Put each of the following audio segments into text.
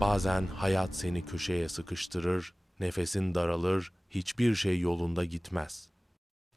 Bazen hayat seni köşeye sıkıştırır, nefesin daralır, hiçbir şey yolunda gitmez.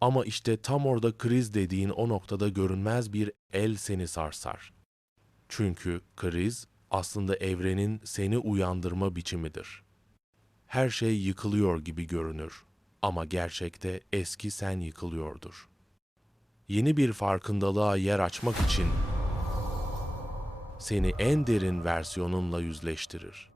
Ama işte tam orada kriz dediğin o noktada görünmez bir el seni sarsar. Çünkü kriz aslında evrenin seni uyandırma biçimidir. Her şey yıkılıyor gibi görünür ama gerçekte eski sen yıkılıyordur. Yeni bir farkındalığa yer açmak için seni en derin versiyonunla yüzleştirir.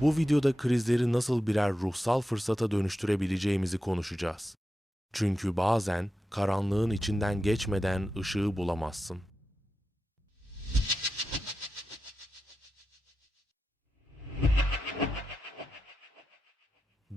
Bu videoda krizleri nasıl birer ruhsal fırsata dönüştürebileceğimizi konuşacağız. Çünkü bazen karanlığın içinden geçmeden ışığı bulamazsın.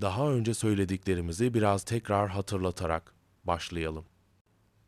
Daha önce söylediklerimizi biraz tekrar hatırlatarak başlayalım.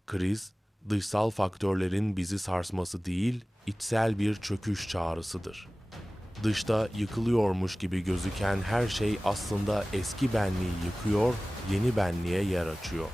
Kriz, dışsal faktörlerin bizi sarsması değil, içsel bir çöküş çağrısıdır. Dışta yıkılıyormuş gibi gözüken her şey aslında eski benliği yıkıyor, yeni benliğe yer açıyor.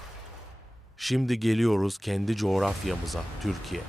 Şimdi geliyoruz kendi coğrafyamıza, Türkiye.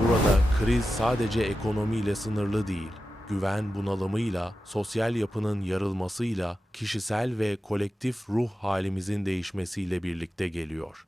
Burada kriz sadece ekonomiyle sınırlı değil, güven bunalımıyla, sosyal yapının yarılmasıyla, kişisel ve kolektif ruh halimizin değişmesiyle birlikte geliyor.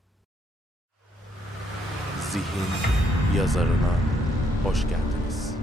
Zihin yazarına hoş geldiniz.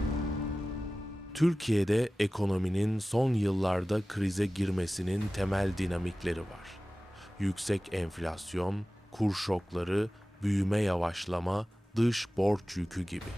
Türkiye'de ekonominin son yıllarda krize girmesinin temel dinamikleri var. Yüksek enflasyon, kur şokları, büyüme yavaşlama, dış borç yükü gibi.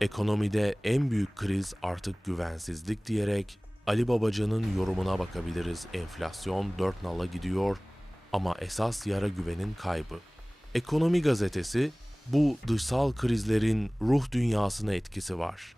Ekonomide en büyük kriz artık güvensizlik diyerek Ali Babacan'ın yorumuna bakabiliriz. Enflasyon dört nala gidiyor ama esas yara güvenin kaybı. Ekonomi gazetesi bu dışsal krizlerin ruh dünyasına etkisi var.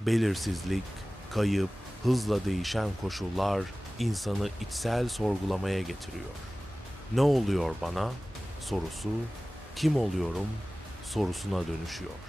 Belirsizlik, kayıp, hızla değişen koşullar insanı içsel sorgulamaya getiriyor. Ne oluyor bana sorusu, kim oluyorum sorusuna dönüşüyor.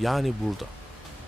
Yani burada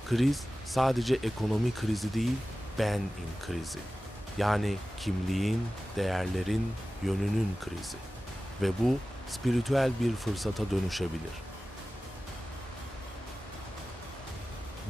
kriz sadece ekonomi krizi değil, benin krizi. Yani kimliğin, değerlerin, yönünün krizi. Ve bu spiritüel bir fırsata dönüşebilir.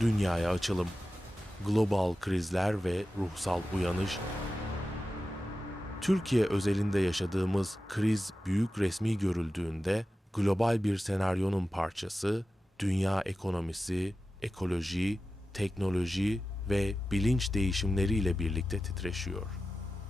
Dünyaya açılım, global krizler ve ruhsal uyanış Türkiye özelinde yaşadığımız kriz büyük resmi görüldüğünde global bir senaryonun parçası, dünya ekonomisi, ekoloji, teknoloji ve bilinç değişimleriyle birlikte titreşiyor.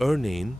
Örneğin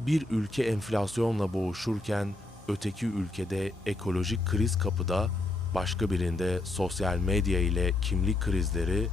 bir ülke enflasyonla boğuşurken öteki ülkede ekolojik kriz kapıda, başka birinde sosyal medya ile kimlik krizleri,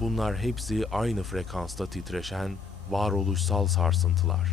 bunlar hepsi aynı frekansta titreşen varoluşsal sarsıntılar.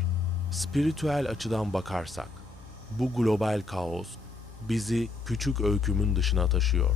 Spiritüel açıdan bakarsak, bu global kaos bizi küçük öykümün dışına taşıyor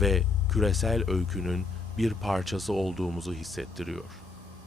ve küresel öykünün bir parçası olduğumuzu hissettiriyor.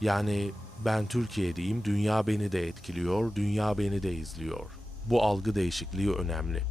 Yani ben Türkiye'deyim, dünya beni de etkiliyor, dünya beni de izliyor. Bu algı değişikliği önemli.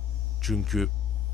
Çünkü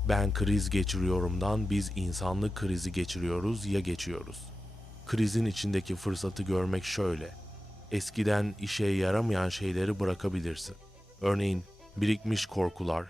ben kriz geçiriyorumdan biz insanlık krizi geçiriyoruz ya geçiyoruz. Krizin içindeki fırsatı görmek şöyle. Eskiden işe yaramayan şeyleri bırakabilirsin. Örneğin birikmiş korkular,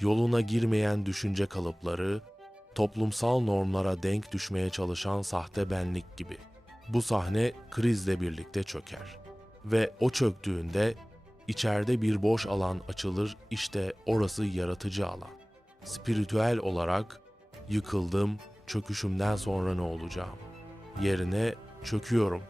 yoluna girmeyen düşünce kalıpları, toplumsal normlara denk düşmeye çalışan sahte benlik gibi. Bu sahne krizle birlikte çöker. Ve o çöktüğünde içeride bir boş alan açılır, işte orası yaratıcı alan. Spiritüel olarak yıkıldım, çöküşümden sonra ne olacağım? Yerine çöküyorum.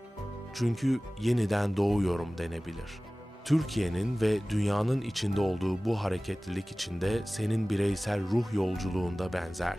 Çünkü yeniden doğuyorum denebilir. Türkiye'nin ve dünyanın içinde olduğu bu hareketlilik içinde senin bireysel ruh yolculuğunda benzer.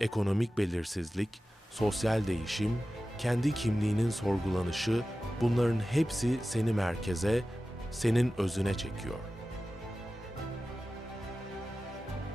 Ekonomik belirsizlik, sosyal değişim, kendi kimliğinin sorgulanışı bunların hepsi seni merkeze, senin özüne çekiyor.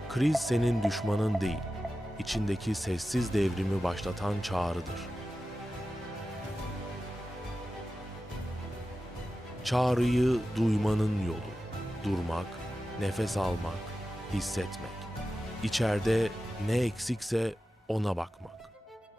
Kriz senin düşmanın değil, içindeki sessiz devrimi başlatan çağrıdır. Çağrıyı duymanın yolu. Durmak, nefes almak, hissetmek. İçeride ne eksikse ona bakmak.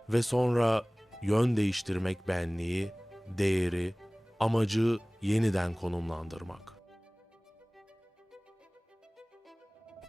Ve sonra yön değiştirmek benliği, değeri, amacı yeniden konumlandırmak.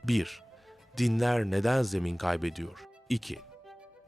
1. Dinler neden zemin kaybediyor? 2.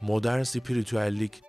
Modern spiritüellik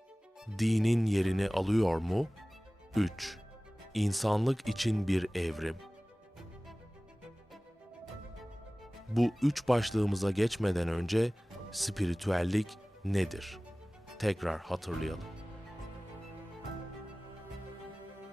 dinin yerini alıyor mu? 3. İnsanlık için bir evrim. Bu üç başlığımıza geçmeden önce spiritüellik nedir? Tekrar hatırlayalım.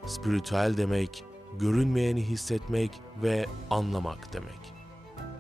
Spiritüel demek, görünmeyeni hissetmek ve anlamak demek.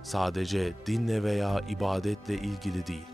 Sadece dinle veya ibadetle ilgili değil.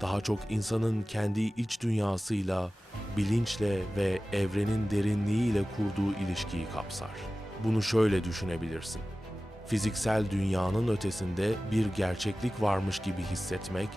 Daha çok insanın kendi iç dünyasıyla, bilinçle ve evrenin derinliğiyle kurduğu ilişkiyi kapsar. Bunu şöyle düşünebilirsin. Fiziksel dünyanın ötesinde bir gerçeklik varmış gibi hissetmek,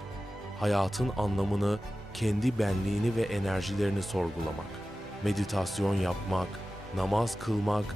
hayatın anlamını, kendi benliğini ve enerjilerini sorgulamak, meditasyon yapmak, namaz kılmak,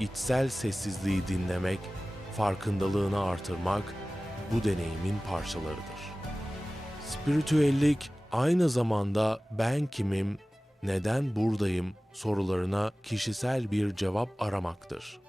içsel sessizliği dinlemek, farkındalığını artırmak bu deneyimin parçalarıdır. Spiritüellik aynı zamanda ben kimim, neden buradayım sorularına kişisel bir cevap aramaktır.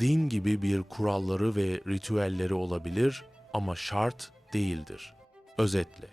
Din gibi bir kuralları ve ritüelleri olabilir ama şart değildir. Özetle,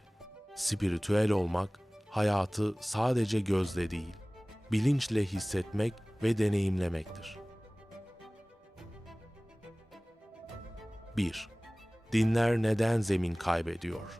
spiritüel olmak hayatı sadece gözle değil, bilinçle hissetmek ve deneyimlemektir. 1. Dinler neden zemin kaybediyor?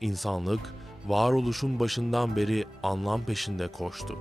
İnsanlık, varoluşun başından beri anlam peşinde koştu.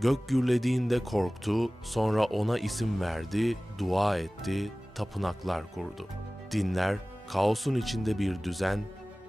Gök gürlediğinde korktu, sonra ona isim verdi, dua etti, tapınaklar kurdu. Dinler, kaosun içinde bir düzen,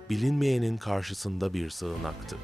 bilinmeyenin karşısında bir sığınaktı.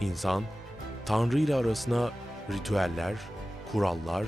İnsan, Tanrı ile arasına ritüeller, kurallar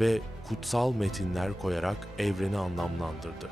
ve kutsal metinler koyarak evreni anlamlandırdı.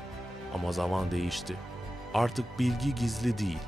Ama zaman değişti. Artık bilgi gizli değil.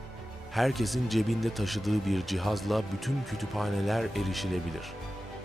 Herkesin cebinde taşıdığı bir cihazla bütün kütüphaneler erişilebilir.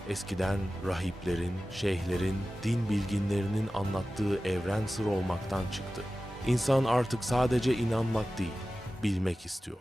Eskiden rahiplerin, şeyhlerin, din bilginlerinin anlattığı evren sır olmaktan çıktı. İnsan artık sadece inanmak değil, bilmek istiyor.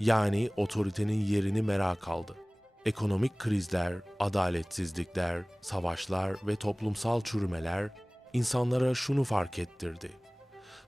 Yani otoritenin yerini merak aldı. Ekonomik krizler, adaletsizlikler, savaşlar ve toplumsal çürümeler insanlara şunu fark ettirdi.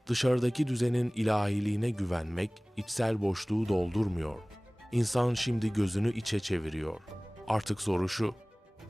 Dışarıdaki düzenin ilahiliğine güvenmek içsel boşluğu doldurmuyor. İnsan şimdi gözünü içe çeviriyor. Artık soru şu,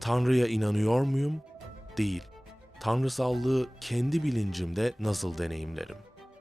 Tanrı'ya inanıyor muyum? Değil. Tanrısallığı kendi bilincimde nasıl deneyimlerim?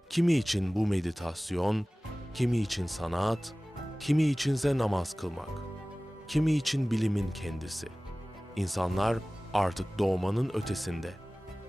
Kimi için bu meditasyon, kimi için sanat, kimi içinse namaz kılmak, kimi için bilimin kendisi. İnsanlar artık doğmanın ötesinde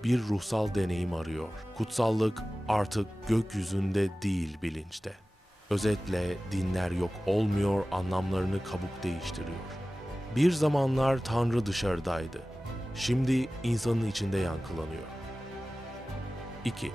bir ruhsal deneyim arıyor. Kutsallık artık gökyüzünde değil bilinçte. Özetle dinler yok olmuyor, anlamlarını kabuk değiştiriyor. Bir zamanlar Tanrı dışarıdaydı. Şimdi insanın içinde yankılanıyor. 2.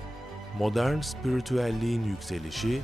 Modern spiritüelliğin yükselişi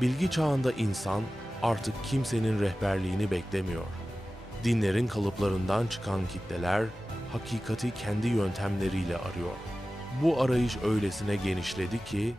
Bilgi çağında insan artık kimsenin rehberliğini beklemiyor. Dinlerin kalıplarından çıkan kitleler hakikati kendi yöntemleriyle arıyor. Bu arayış öylesine genişledi ki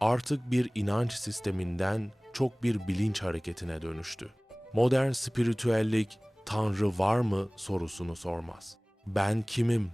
artık bir inanç sisteminden çok bir bilinç hareketine dönüştü. Modern spiritüellik Tanrı var mı sorusunu sormaz. Ben kimim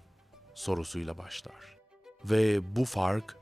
sorusuyla başlar. Ve bu fark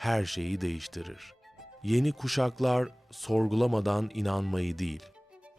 her şeyi değiştirir. Yeni kuşaklar sorgulamadan inanmayı değil,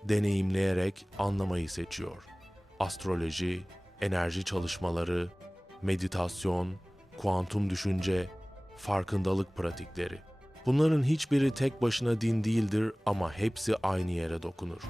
deneyimleyerek anlamayı seçiyor. Astroloji, enerji çalışmaları, meditasyon, kuantum düşünce, farkındalık pratikleri. Bunların hiçbiri tek başına din değildir ama hepsi aynı yere dokunur.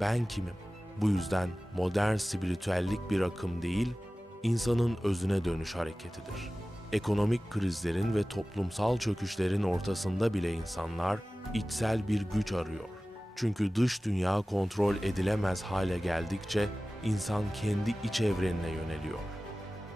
Ben kimim? Bu yüzden modern spiritüellik bir akım değil, insanın özüne dönüş hareketidir. Ekonomik krizlerin ve toplumsal çöküşlerin ortasında bile insanlar içsel bir güç arıyor. Çünkü dış dünya kontrol edilemez hale geldikçe insan kendi iç evrenine yöneliyor.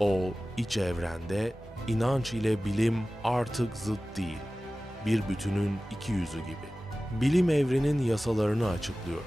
O iç evrende inanç ile bilim artık zıt değil, bir bütünün iki yüzü gibi. Bilim evrenin yasalarını açıklıyor.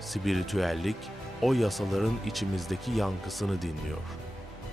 Spiritüellik o yasaların içimizdeki yankısını dinliyor.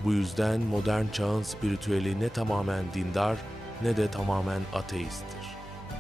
Bu yüzden modern çağın spiritüeli ne tamamen dindar ne de tamamen ateisttir.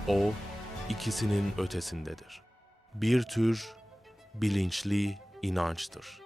O ikisinin ötesindedir. Bir tür bilinçli inançtır.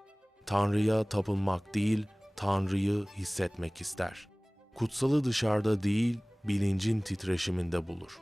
Tanrı'ya tapınmak değil, Tanrı'yı hissetmek ister. Kutsalı dışarıda değil, bilincin titreşiminde bulur.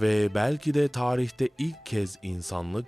Ve belki de tarihte ilk kez insanlık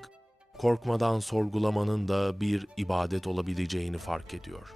korkmadan sorgulamanın da bir ibadet olabileceğini fark ediyor.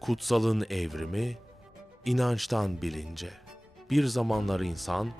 Kutsalın evrimi inançtan bilince. Bir zamanlar insan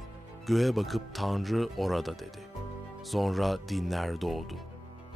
göğe bakıp Tanrı orada dedi. Sonra dinler doğdu.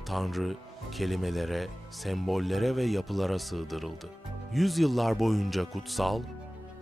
Tanrı kelimelere, sembollere ve yapılara sığdırıldı. Yüzyıllar boyunca kutsal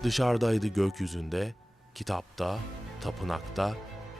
dışarıdaydı gökyüzünde, kitapta, tapınakta,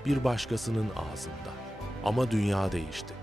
bir başkasının ağzında. Ama dünya değişti.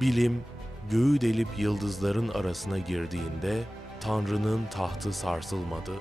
Bilim göğü delip yıldızların arasına girdiğinde Tanrı'nın tahtı sarsılmadı,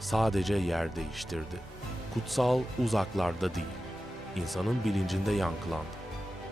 sadece yer değiştirdi. Kutsal uzaklarda değil, insanın bilincinde yankılandı.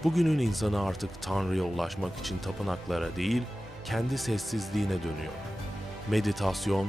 Bugünün insanı artık Tanrı'ya ulaşmak için tapınaklara değil, kendi sessizliğine dönüyor. Meditasyon,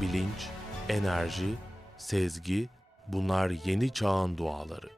bilinç, enerji, sezgi bunlar yeni çağın duaları.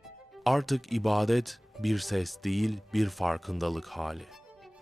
Artık ibadet bir ses değil, bir farkındalık hali.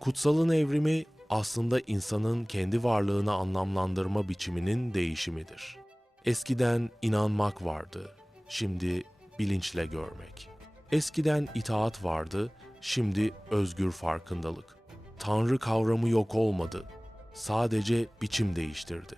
Kutsalın evrimi aslında insanın kendi varlığını anlamlandırma biçiminin değişimidir. Eskiden inanmak vardı, şimdi bilinçle görmek. Eskiden itaat vardı, şimdi özgür farkındalık. Tanrı kavramı yok olmadı, sadece biçim değiştirdi.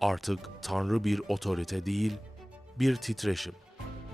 Artık Tanrı bir otorite değil, bir titreşim,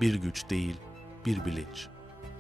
bir güç değil, bir bilinç.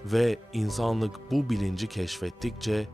Ve insanlık bu bilinci keşfettikçe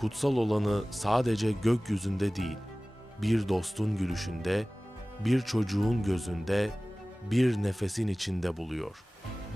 kutsal olanı sadece gökyüzünde değil, bir dostun gülüşünde, bir çocuğun gözünde, bir nefesin içinde buluyor.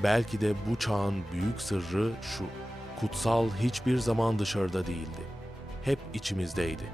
Belki de bu çağın büyük sırrı şu. Kutsal hiçbir zaman dışarıda değildi. Hep içimizdeydi.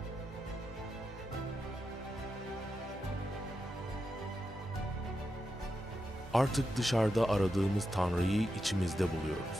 Artık dışarıda aradığımız Tanrı'yı içimizde buluyoruz.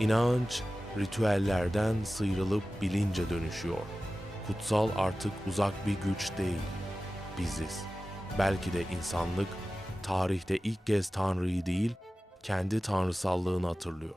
İnanç, ritüellerden sıyrılıp bilince dönüşüyor. Kutsal artık uzak bir güç değil, biziz. Belki de insanlık, tarihte ilk kez Tanrı'yı değil, kendi tanrısallığını hatırlıyor.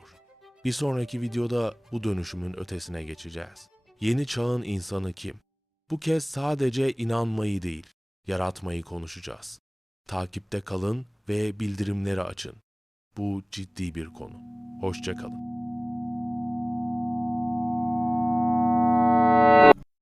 Bir sonraki videoda bu dönüşümün ötesine geçeceğiz. Yeni çağın insanı kim? Bu kez sadece inanmayı değil, yaratmayı konuşacağız. Takipte kalın ve bildirimleri açın. Bu ciddi bir konu. Hoşça kalın.